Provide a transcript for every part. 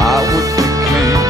I would be king.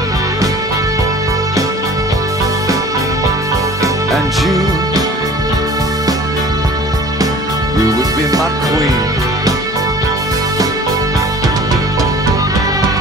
And you, you would be my queen.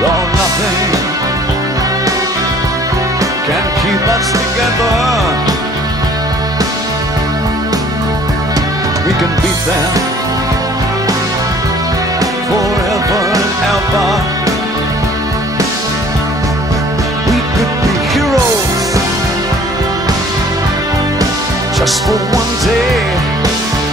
Though nothing can keep us together, we can forever and ever.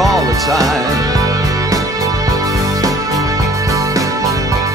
All the time.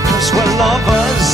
Cause we're lovers.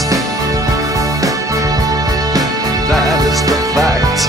That is the fact.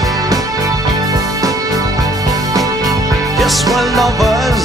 Yes, we're lovers.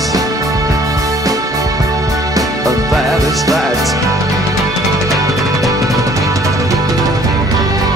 And that is that.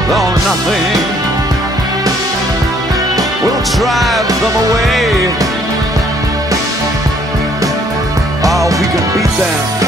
Though nothing will drive them away. Oh, we can beat them.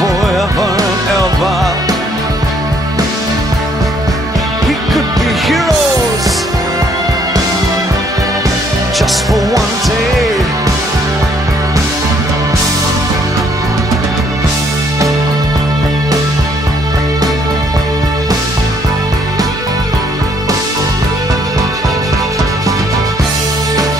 Forever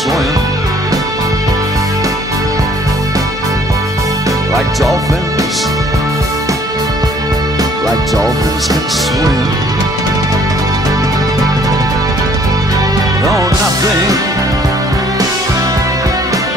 swim like dolphins, like dolphins can swim. No, nothing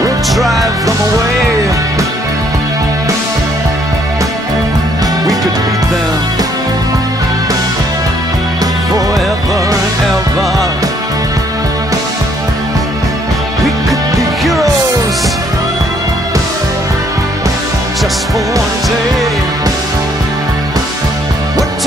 will drive them away.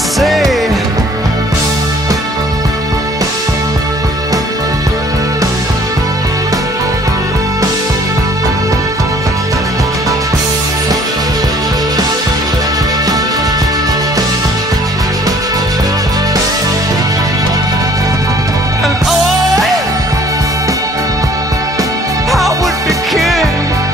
Say?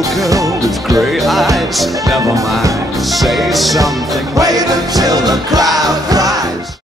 Little girl with gray eyes. Never mind, say something. Wait until the crowd cries.